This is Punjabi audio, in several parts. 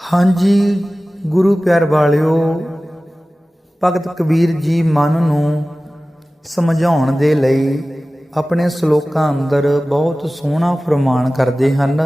ਹਾਂਜੀ, ਗੁਰੂ ਪਿਆਰ ਵਾਲਿਓ, ਭਗਤ ਕਬੀਰ ਜੀ ਮਨ ਨੂੰ ਸਮਝਾਉਣ ਦੇ ਲਈ ਆਪਣੇ ਸ਼ਲੋਕਾਂ ਅੰਦਰ ਬਹੁਤ ਸੋਹਣਾ ਫਰਮਾਨ ਕਰਦੇ ਹਨ।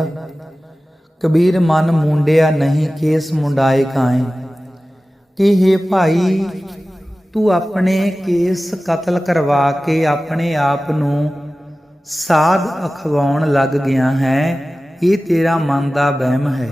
ਕਬੀਰ ਮਨ ਮੁੰਡਿਆ ਨਹੀਂ ਕੇਸ ਮੁੰਡਾਏ ਕਾਏ ਕਿ हे ਭਾਈ, ਤੂੰ ਆਪਣੇ ਕੇਸ ਕਤਲ ਕਰਵਾ ਕੇ ਆਪਣੇ ਆਪ ਨੂੰ ਸਾਧ ਅਖਵਾਉਣ ਲੱਗ ਗਿਆ ਹੈ, ਇਹ ਤੇਰਾ ਮਨ ਦਾ ਵਹਿਮ ਹੈ।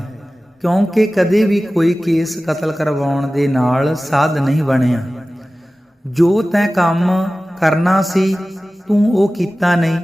ਕਿਉਂਕਿ ਕਦੇ ਵੀ ਕੋਈ ਕੇਸ ਕਤਲ ਕਰਵਾਉਣ ਦੇ ਨਾਲ ਸਾਧ ਨਹੀਂ ਬਣਿਆ। ਜੋ ਤੈਂ ਕੰਮ ਕਰਨਾ ਸੀ, ਤੂੰ ਉਹ ਕੀਤਾ ਨਹੀਂ।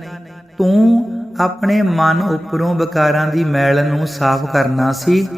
ਤੂੰ ਆਪਣੇ ਮਨ ਉੱਪਰੋਂ ਵਿਕਾਰਾਂ ਦੀ ਮੈਲ ਨੂੰ ਸਾਫ਼ ਕਰਨਾ ਸੀ,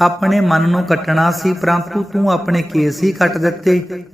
ਆਪਣੇ ਮਨ ਨੂੰ ਕੱਟਣਾ ਸੀ, ਪਰੰਤੂ ਤੂੰ ਆਪਣੇ ਕੇਸ ਹੀ ਕੱਟ ਦਿੱਤੇ।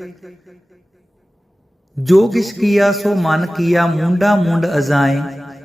ਜੋ ਕਿਛ ਕੀਆ, ਸੋ ਮਨ ਕੀਆ ਮੁੰਡਾ ਮੁੰਡ ਅਜ਼ਾਏ।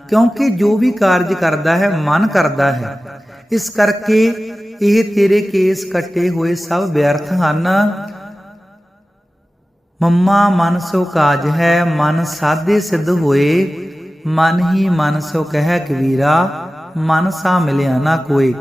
ਕਿਉਂਕਿ ਜੋ ਵੀ ਕਾਰਜ ਕਰਦਾ ਹੈ, ਮਨ ਕਰਦਾ ਹੈ। ਇਸ ਕਰਕੇ ਇਹ ਤੇਰੇ ਕੇਸ ਕੱਟੇ ਹੋਏ ਸਭ ਵਿਅਰਥ ਹਨ। ਮੰਮਾ, ਮਨ ਸੋ ਕਾਜ ਹੈ, ਮਨ ਸਾਧੇ ਸਿੱਧ ਹੋਏ। ਮਨ ਹੀ ਮਨ ਸੋ ਕਹਿ ਕਬੀਰਾ, ਮਨ ਸਾ ਮਿਲਿਆ ਨਾ ਕੋਈ।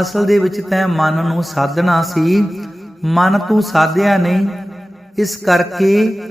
ਅਸਲ ਦੇ ਵਿੱਚ ਤੈਂ ਮਨ ਨੂੰ ਸਾਧਣਾ ਸੀ। ਮਨ ਤੂੰ ਸਾਧਿਆ ਨਹੀਂ। ਇਸ ਕਰਕੇ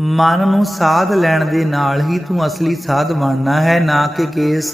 ਮਨ ਨੂੰ ਸਾਧ ਲੈਣ ਦੇ ਨਾਲ ਹੀ ਤੂੰ ਅਸਲੀ ਸਾਧ ਬਣਨਾ ਹੈ, ਨਾ ਕਿ ਕੇਸ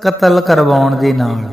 ਕਤਲ ਕਰਵਾਉਣ ਦੇ ਨਾਲ।